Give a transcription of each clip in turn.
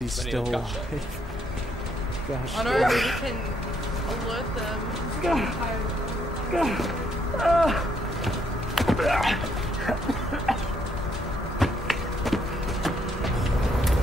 He's But still anyway, gotcha. alive. Gosh. I know, we can alert them.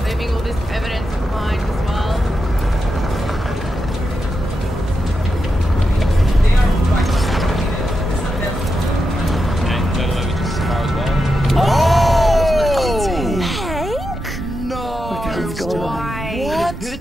Leaving all this evidence behind as well.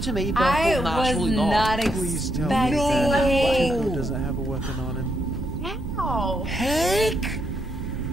What? To me, but I nah, was surely not oh, Please tell me expecting that Hank. Doesn't have a weapon on him. How? Hank?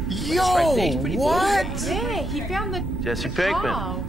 Yo, right there, he's pretty what? Yeah, he found the Jesse the Pinkman.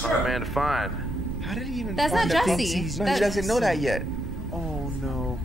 Hard man to find. How did he even That's find not? Jesse. No, he doesn't know that yet. Oh no.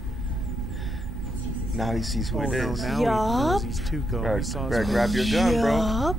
Now he sees who Oh it no, is. now he knows he's Tuco. Better, He saw grab your gun, bro.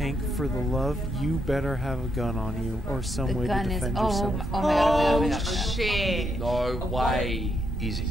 Hank, for the love, you better have a gun on you or some The way to gun is. defend Oh, yourself. my- oh my god, oh my god, oh my god. Shit. No way. Easy.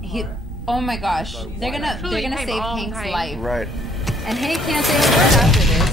He, oh my gosh, they're gonna they're gonna save Hank's Hank. life, Right. and Hank can't say a word after this.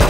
Oh,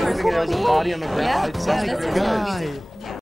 there was a body on the ground. Yeah, It's yeah, like